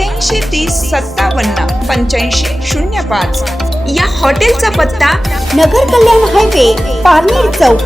अठ्ठ्याऐंशी तीस सत्तावन्न पंच्याऐंशी शून्य पाच. या हॉटेलचा पत्ता नगर कल्याण हायवे पारनेर चौक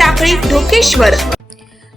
टाकळी ढोकेश्वर.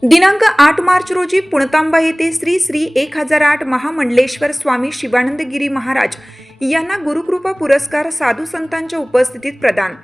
दिनांक आठ मार्च रोजी पुणतांबा येथे श्री श्री एक हजार आठ महामंडलेश्वर स्वामी शिवानंद गिरी महाराज यांना गुरुकृपा पुरस्कार साधू संतांच्या उपस्थितीत प्रदान.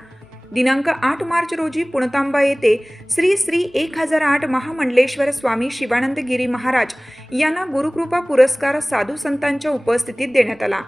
दिनांक आठ मार्च रोजी पुणतांबा येथे श्री श्री एक हजार आठ महामंडलेश्वर स्वामी शिवानंद गिरी महाराज यांना गुरुकृपा पुरस्कार साधू संतांच्या उपस्थितीत देण्यात आला.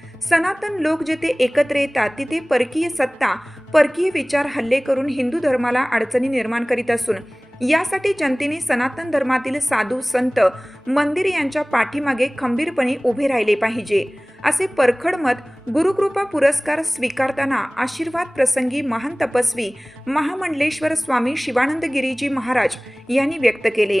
सनातन लोक जिथे एकत्र येतात तिथे परकीय सत्ता परकीय विचार हल्ले करून हिंदू धर्माला अडचणी निर्माण करीत असून यासाठी जनतेने सनातन धर्मातील साधू संत मंदिर यांच्या पाठीमागे खंबीरपणे उभे राहिले पाहिजे. असे परखड मत गुरुकृपा पुरस्कार स्वीकारताना आशीर्वाद प्रसंगी महान तपस्वी महामंडलेश्वर स्वामी शिवानंद गिरीजी महाराज यांनी व्यक्त केले.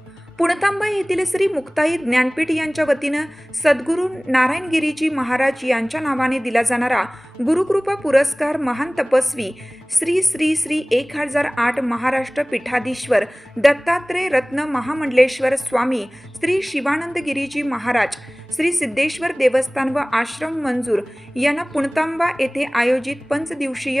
पुणतांबा येथील श्री मुक्ताई ज्ञानपीठ यांच्या वतीनं सद्गुरू नारायणगिरीजी महाराज यांच्या नावाने दिला जाणारा गुरुकृपा पुरस्कार महान तपस्वी श्री श्री श्री एक हजार आठ महाराष्ट्र पीठाधीश्वर दत्तात्रय रत्न महामंडलेश्वर स्वामी श्री शिवानंद गिरीजी महाराज श्री सिद्धेश्वर देवस्थान व आश्रम मंजूर यांना पुणतांबा येथे आयोजित पंचदिवसीय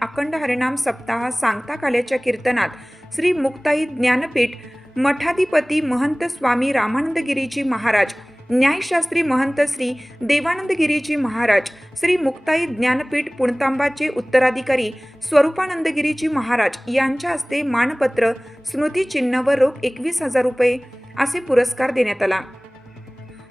अखंड हरिनाम सप्ताह सांगता काल्याच्या कीर्तनात श्री मुक्ताई ज्ञानपीठ मठाधिपती महंत स्वामी रामानंदगिरीजी महाराज न्यायशास्त्री महंत श्री देवानंदगिरीजी महाराज श्री मुक्ताई ज्ञानपीठ पुणतांबाचे उत्तराधिकारी स्वरूपानंदगिरीजी महाराज यांच्या हस्ते मानपत्र स्मृतिचिन्ह व रोख एकवीस हजार रुपये असे पुरस्कार देण्यात आला.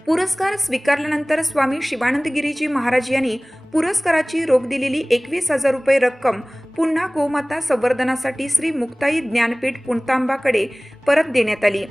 पुरस्कार स्वीकारल्यानंतर स्वामी शिवानंद गिरीजी महाराज यांनी पुरस्काराची रोख दिलेली एकवीस हजार रुपये रक्कम पुन्हा गोमाता संवर्धनासाठी श्री मुक्ताई ज्ञानपीठ पुणतांबाकडे परत देण्यात आली.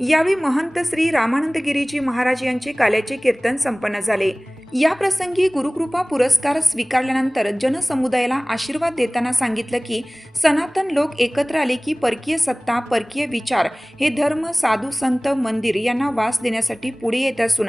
यावेळी महंत श्री रामानंद गिरीजी महाराज यांचे काल्याचे कीर्तन संपन्न झाले. या प्रसंगी गुरुकृपा पुरस्कार स्वीकारल्यानंतर जनसमुदायाला आशीर्वाद देताना सांगितलं की सनातन लोक एकत्र आले की परकीय सत्ता परकीय विचार हे धर्म साधू संत मंदिर यांना वास देण्यासाठी पुढे येत असून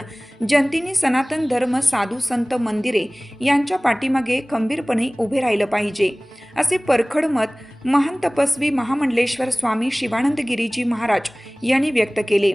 जनतेने सनातन धर्म साधू संत मंदिरे यांच्या पाठीमागे खंबीरपणे उभे राहिलं पाहिजे. असे परखड मत महान तपस्वी महामंडलेश्वर स्वामी शिवानंद गिरीजी महाराज यांनी व्यक्त केले.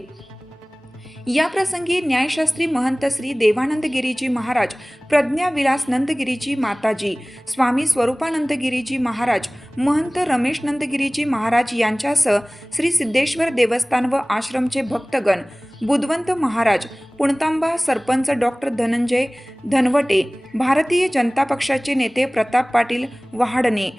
या प्रसंगी न्यायशास्त्री महंत श्री देवानंद गिरीजी महाराज प्रज्ञा विलास नंदगिरीजी माताजी स्वामी स्वरूपानंद गिरीजी महाराज महंत रमेश नंदगिरीजी महाराज यांच्यासह श्री सिद्धेश्वर देवस्थान व आश्रमचे भक्तगण बुधवंत महाराज पुणतांबा सरपंच डॉक्टर धनंजय धनवटे भारतीय जनता पक्षाचे नेते प्रताप पाटील वहाडणे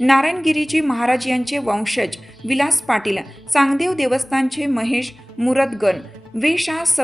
नारायणगिरीजी महाराज यांचे वंशज विलास पाटील चांगदेव देवस्थानचे महेश मुरदगण वे शाह स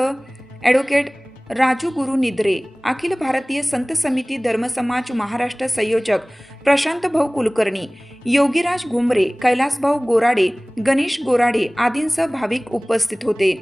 ॲडव्होकेट राजू गुरु निद्रे अखिल भारतीय संत समिती धर्मसमाज महाराष्ट्र संयोजक प्रशांत भाऊ कुलकर्णी योगीराज घुमरे कैलासभाऊ गोराडे गणेश गोराडे आदींसह भाविक उपस्थित होते.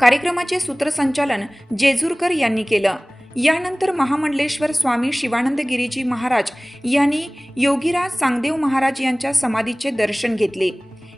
कार्यक्रमाचे सूत्रसंचालन जेजूरकर यांनी केलं. यानंतर महामंडलेश्वर स्वामी शिवानंद गिरीजी महाराज यांनी योगीराज सांगदेव महाराज यांच्या समाधीचे दर्शन घेतले.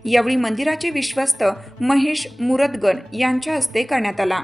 यावेळी मंदिराचे विश्वस्त महेश मुरदगन यांच्या हस्ते करण्यात आला.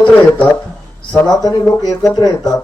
एकत्र येतात. सनातनी लोक एकत्र येतात.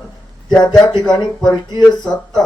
त्या त्या ठिकाणी परकीय सत्ता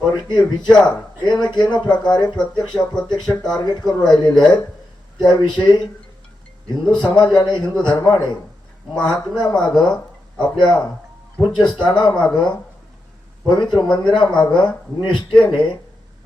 परकीय विचार केन केन प्रकारे प्रत्यक्ष अप्रत्यक्ष टार्गेट करून राहिलेले आहेत. त्याविषयी हिंदू समाजाने हिंदू धर्माने महात्म्यामाग आपल्या पूज्यस्थानामाग पवित्र मंदिरामाग निष्ठेने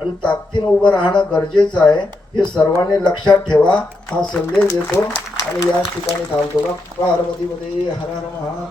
आणि ताकदीनं उभं राहणं गरजेचं आहे. हे सर्वांनी लक्षात ठेवा हा संदेश देतो आणि या ठिकाणी थांबतो. पार्वतीमध्ये हर हर महा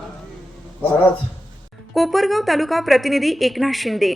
महाराज. कोपरगाव तालुका प्रतिनिधी एकनाथ शिंदे.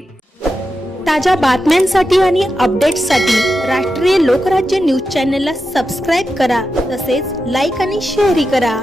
ताज्या बातम्यांसाठी आणि अपडेट्ससाठी राष्ट्रीय लोकराज्य न्यूज चॅनलला सबस्क्राईब करा तसेच लाईक आणि शेअरही करा.